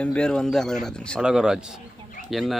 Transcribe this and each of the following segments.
என் பேர் வந்து அழகராஜன் அழகராஜ். என்ன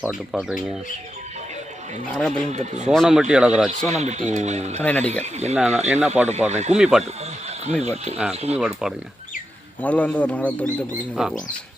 பாட்டு பாடுறீங்க? நாடகத்துலேருந்து தெரியல. சோனம்பட்டி அழகராஜ். சோனம்பட்டி. துணை நடிகர். என்ன என்ன பாட்டு பாடுறீங்க? கும்மி பாட்டு. கும்மி பாட்டு. ஆ கும்மி பாட்டு பாடுங்க. முதல்ல வந்து ஒரு கும்மி பாடுவோம் சார்.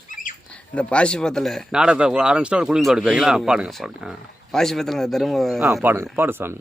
இந்த பாசிபத்தில் நாடகத்தை ஆரம்பிச்சுட்டு ஒரு கும்மி பாடு போறீங்களா பாடுங்க பாடுங்க. பாசிபத்தில் தரும ஆ பாடுங்க. பாடு சாமி.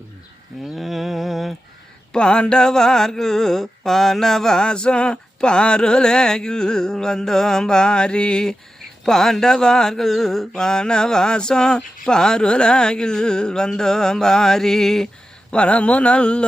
பாண்டவார்கள் வனவாசம் பாருலகில் வந்தோம் பாரி. பாண்டவார்கள் வனவாசம் பாருலகில் வந்தோம் பாரி. வனமு நல்ல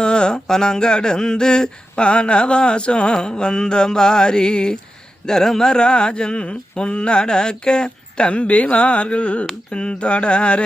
வனங்கடந்து வனவாசம் வந்தோம் பாரி. தர்மராஜன் முன்னடக்க தம்பிமார்கள் பின்தொடர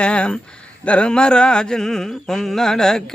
தர்மராஜன் முன்னடக்க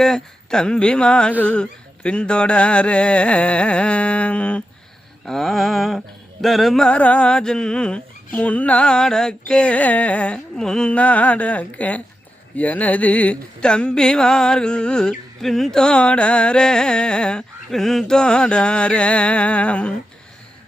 தம்பிமார்கள் பின்தொடர. ஆ, தர்மராஜன் முன்னாடக்க முன்னாடக்க. எனது தம்பிமார்கள் பின்தொடர பின்தொடர.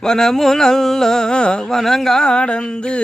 வனமு வனங்காடந்து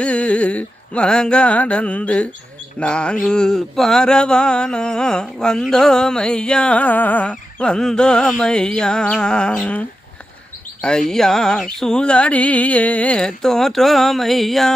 வனங்காடந்து நாங்கள் பரவானோ வந்தோமையா வந்தோமையா. ஐயா சூதாடியே தோற்றோமையா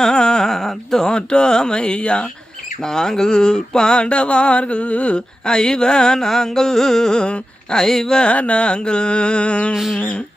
தோற்றோமையா. நாங்கள் பாண்டவார்கள் ஐவ நாங்கள் ஐவ நாங்கள்.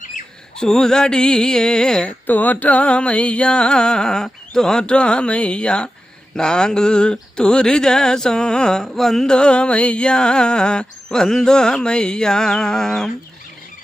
சூதடியே தோற்றோமையா தோற்றோமையா. நாங்கள் துரிதேசம் வந்தோமையா வந்தோம் ஐயா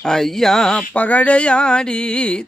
ஐயா பகடையாடி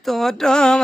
தோற்றம்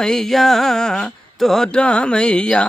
ஐயா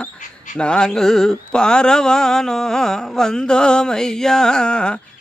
நாங்கள் பாரவானோ வந்தோம் ஐயா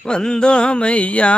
வந்தோம் ஐயா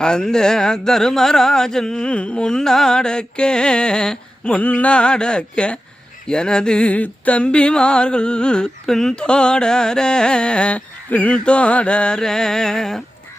அந்த தர்மராஜன் முன்னாடக்கே முன்னாடக்கே எனது தம்பிமார்கள் பின்தொடர பின்தொடர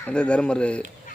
அந்த தர்மர்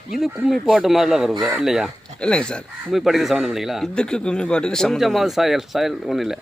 இது கும்மி பாட்டு மாதிரிலாம் வருது? இல்லையா? இல்லைங்க சார். கும்மி பாட்டுக்கு சம்மந்தம் இல்லைங்களா? இதுக்கு கும்மி பாட்டுக்கு சம்மந்தம் கொஞ்சமாவது சாயல் சாயல் ஒன்றும் இல்லை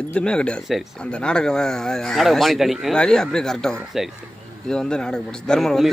எதுவுமே கிடையாது. சரி அந்த நாடக நாடக பாணி தனி, அப்படியே கரெக்டாக வரும். சரி சரி. இது வந்து நாடக பாட்டு. தர்மர் வந்து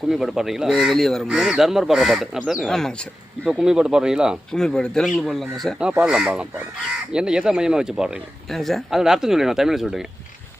கும்மி பாட்டு பாடுறீங்களா? வெளியே வரும்போது இது தர்மர் பாடுற பாட்டு. அப்படிதானே? ஆமாங்க சார். இப்போ கும்மி பாட்டு பாடுறீங்களா? கும்மி பாட்டு. தெலுங்குல பாடலாமா சார்? ஆ பாடலாம் பாடலாம் பாடலாம். என்ன எதை மையமாக வச்சு பாடுறீங்க? என்னங்க சார்? அதோட அர்த்தம் சொல்லுங்க தமிழில் சொல்லிடுங்க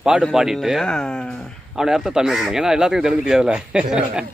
பாட்டு பாடிட்டு அவனோட அர்த்தம் தமிழ் சொல்லுங்க. ஏன்னா எல்லாத்துக்கும் தெலுங்கு தெரியாதுல்ல.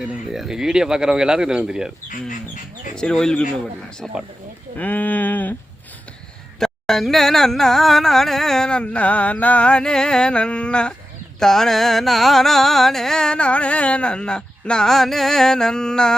தெலுங்கு தெரியாது. வீடியோ பார்க்குறவங்க எல்லாத்துக்கும் தெலுங்கு தெரியாது. சரி ஒயில் கும்மி பாடலாம் நன்னா நானே நன்னா நானே நன்னா. தானே நானே நானே நன்னா நானே நன்னா.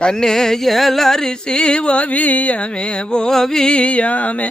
கண்ணே எலரிசி ஓவியமே ஓவியமே.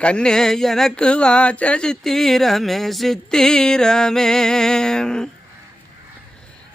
கண்ணே எனக்கு வாச்ச சித்திரமே சித்திரமே.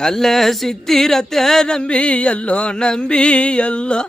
நல்ல சித்திரத்தை நம்பி எல்லோ நம்பி எல்லோ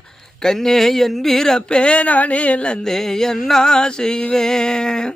கண்ணே என் வீரப்பே நானே இழந்தே என்ன செய்வேன்?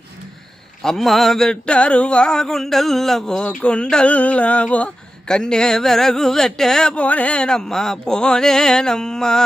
அம்மா வெட்டருவா குண்டல்லவோ குண்டல்லவோ. கண்ணே விறகு வெட்டே போனேனம்மா போனேனம்மா.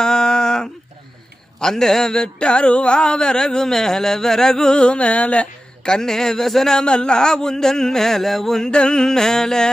அந்த வெட்டருவா விறகு மேலே விறகு மேலே. கண்ணே வசனமெல்லாம் உந்தன் மேலே உந்தன் மேலே.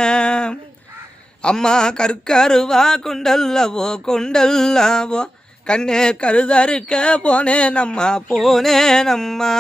அம்மா கற்கருவா கொண்டல்லவோ கொண்டல்லவோ. கண்ணே கருதறுக்க போனேனம்மா போனேனம்மா.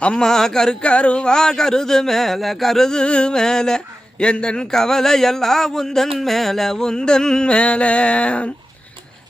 அம்மா கரு கருவா கருது மேலே கருது மேலே. எந்தன் கவலை எல்லாம் உந்தன் மேலே உந்தன் மேலே.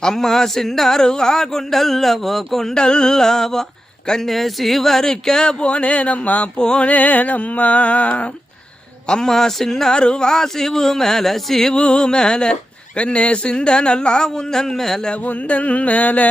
அம்மா சின்னாருவா கொண்டல்லவோ கொண்டல்லவோ. கண்ணே சிவருக்க போனேன் அம்மா போனேன் அம்மா அம்மா சின்னாருவா சிவு மேலே சிவு மேலே. கண்ணே சிந்தனல்லா உந்தன் மேலே உந்தன் மேலே.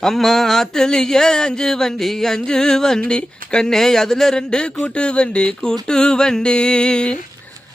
அம்மா ஆத்துலியே அஞ்சு வண்டி அஞ்சு வண்டி. கண்ணே அதில் ரெண்டு கூட்டு வண்டி கூட்டு வண்டி.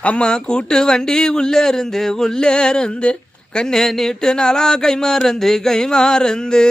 அம்மா கூட்டு வண்டி உள்ளே இருந்து உள்ளே இருந்து. கண்ணே நீட்டு நாளா கை மறந்து கை மறந்து.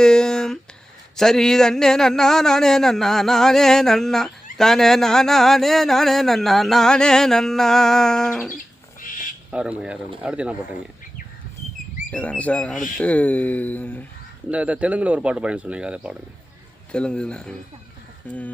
சரி தண்ணே நன்னா நானே நன்னா நானே நன்னா. தானே நானே நானே நன்னா நானே நன்னா. அருமை அருமை. அடுத்து என்ன இதாங்க சார் அடுத்து இந்த இந்த தெலுங்குல ஒரு பாட்டு பாடுன்னு சொன்னீங்க அதை பாடுங்க. தெலுங்குல.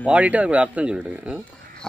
பாடிட்டு அதுக்கு ஒரு அர்த்தம் சொல்லிடுங்க?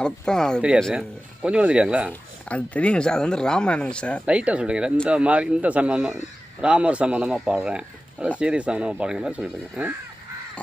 அர்த்தம் தெரியாது. கொஞ்சம் கூட தெரியாங்களா? அது தெரியுங்க சார் அது வந்து ராமாயணங்க சார். லைட்டாக சொல்லுங்க இந்த மாதிரி இந்த சம்பந்தம் ராமர் சம்மந்தமாக பாடுறேன் அதாவது சீரியஸ் சம்மந்தமாக பாடுங்க மாதிரி சொல்லிடுங்க?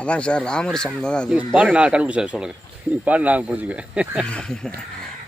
அதாங்க சாருங்க ராமர் சம்பந்தம் தான் அது பாடுங்க நான் கண்டுபிடிச்சேன் சொல்லுங்கள் நீங்கள் பாடு நான் புரிஞ்சுக்குவேன்.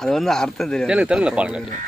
அது வந்து அர்த்தம் தெரியாது. தெலுங்கு தெலுங்குல பாடுங்க.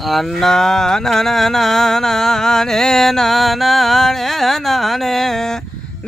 அண்ணா நானே நானே நானே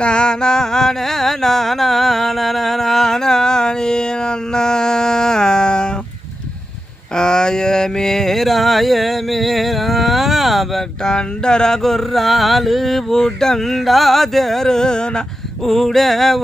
நானே நானே ஆய மேராய மேரா பட்டாண்டர குர்ராலு பூட்டண்டா தெருனா ஊட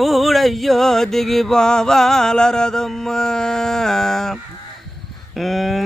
ஊடையோ திகி பாவாலரதம்மா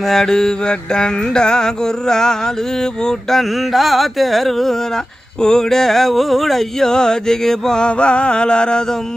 நடுவட்டண்டா குர்ராலு பூட்டண்டா தெருனா ஊட ஊடையோ திகி போவாலரதும்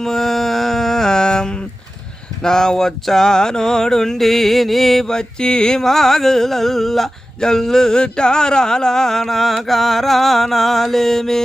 நான் ஒச்சானோடுண்டி நீ பச்சி மாகுலல்ல ஜல்லு டாராலானா காரானாலுமே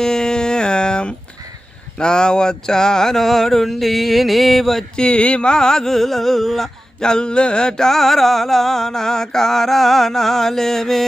నా వచ్చానోడుండి నీ పచ్చి మాగులల్ల జల్లుటారాల నా కారానాలేమే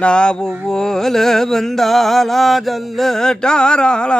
నా పువ్వులు బృందాల జల్లుటారాల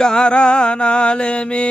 కారానాలేమే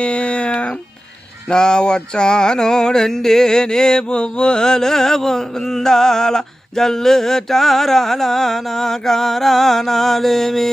నా వచ్చానోడండి నీ పువ్వులు బృందాల జల్లుటారాల నా కారానాలేమే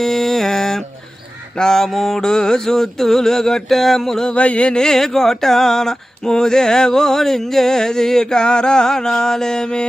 నా మూడు సుత్తులు గొట్టె ములువయ్యని కొట్టాన ముదే ఓడించేది కారణాలేమే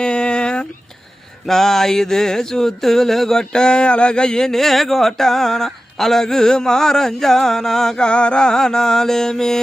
నా ఐదు సుత్తులు గొట్టె అలగయ్యని కొట్టాన అలగు మారంజాన కారణాలేమే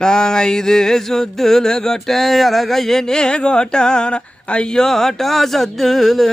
నా ఐదు సుద్దులు కొట్టే అలగయ్యని కొట్టాన అయ్యోట సద్దులు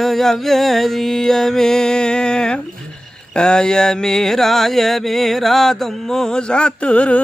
ಯ ಮೀರ ಯ ಮೀರ ತಮ್ಮು ಸತ್ತುರು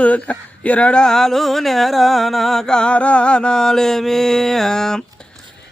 ಎರಡಾಲು ನೆರನ ಕಾರನಾಲೆ ಮೇ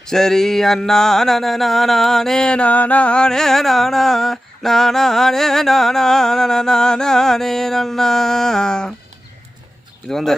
ಸರಿ ಅಣ್ಣ ನನ ನಾನೇ ನಾನೇ ನಾನ ನಾನೇ ನಾನ ನಾನೇ ನನ್ನ இது வந்து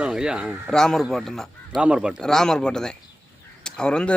ராமர் பாட்டுண்ணா ராமர் பாட்டு ராமர் பாட்டு தான் அவர் வந்து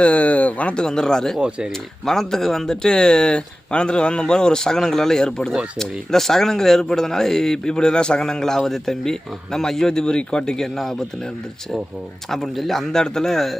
வனத்துக்கு வந்துடுறாரு. ஓ சரி. வனத்துக்கு வந்துட்டு வனத்துக்கு வந்தபோது ஒரு சகனங்களால் ஏற்படுது. ஓ சரி. இந்த சகனங்கள் ஏற்படுறதுனால இப்ப- இப்படியெல்லாம் சகனங்கள் ஆகுது தம்பி. நம்ம அயோத்திபுரி கோட்டைக்கு என்ன ஆபத்துன்னு இருந்துச்சு ஓஹோ. அப்படின்னு சொல்லி அந்த இடத்துல.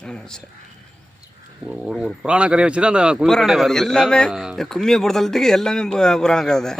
ஆமாங்க சார். ஒரு- ஒரு புராண கதையை வச்சு தான் அந்த புராண கதை. எல்லாமே கும்மியை பொறுத்தளவுக்கு எல்லாமே புராண கதை.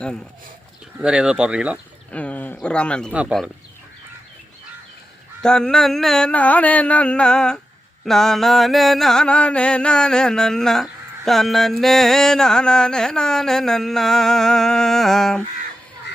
ஆமாம் வேறு ஏதாவது பாடுறீங்களா? ஒரு ராமாயணத்தில். ஆ பாடுங்க. தன்னே நானே நன்னா நானே நானே நானே நன்னா தன்னே நானே நானே நன்னா.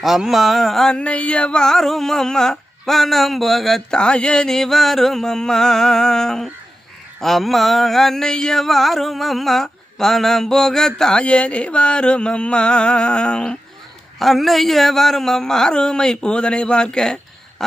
அம்மா அன்னைய வாரும் அம்மா பணம் போக தாயனி வரும் அம்மா. அம்மா அன்னைய வாரும் அம்மா பணம் போக தாயனி வரும் அம்மா. அன்னைய வரும் அருமை பூதனை பார்க்க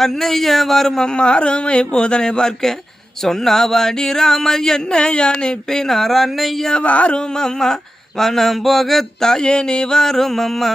அன்னைய வருமம் மாறுமை போதனை பார்க்க. சொன்னாவாடி ராமர் என்னை அனுப்பினார் அன்னைய வாரும் அம்மா வனம் போக தாயே நீ வரும் அம்மா.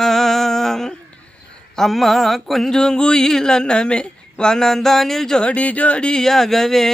அம்மா கொஞ்சம் குயில் அன்னமே வனந்தானில் ஜோடி ஜோடியாகவே.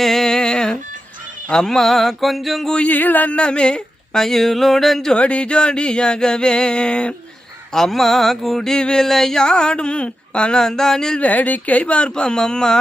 அம்மா கொஞ்சம் குயில் அன்னமே மயிலுடன் ஜோடி ஜோடியாகவே. அம்மா குடி விளையாடும் வனந்தானில் வேடிக்கை பார்ப்போம் அம்மா.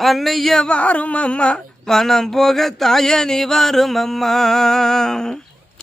அன்னைய வாரும் அம்மா. வனம் போக தாயனி வரும் அம்மா.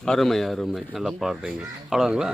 அருமை அருமை. நல்லா பாடுறீங்க. அவ்வளோங்களா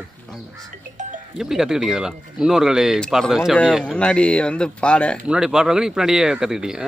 எப்படி கற்றுக்கிட்டீங்க இதெல்லாம்? முன்னோர்களை பாடுறதை வச்சு அப்படியே முன்னாடி வந்து பாட. முன்னாடி பாடுறவங்க பின்னாடியே கற்றுக்கிட்டீங்க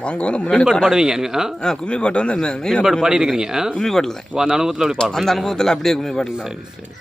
அவங்க வந்து முன்னாடி பாடுவீங்க ஆ? கும்மி பாட்டு வந்து மெ- மெயினா மீன்பாடு பாடி இருக்கிறீங்க? கும்மி பாட்டில் தான். அந்த அனுபவத்தில் அப்படி அந்த பாடுறீங்க அனுபவத்தில் அப்படியே கும்மி பாட்டில் சரி.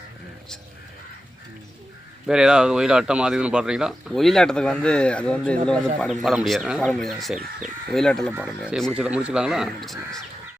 வேறு ஏதாவது ஒயிலாட்டம் அது இதுன்னு பாடுறீங்களா? ஒயிலாட்டத்துக்கு வந்து அது வந்து இதில் வந்து பாட பாட முடியாது? பாட முடியாது. சரி சரி. ஒயிலாட்டத்தில் பாட முடியாது. சரி முடிச்சுக்கலாம் முடிச்சுக்கலாங்களா?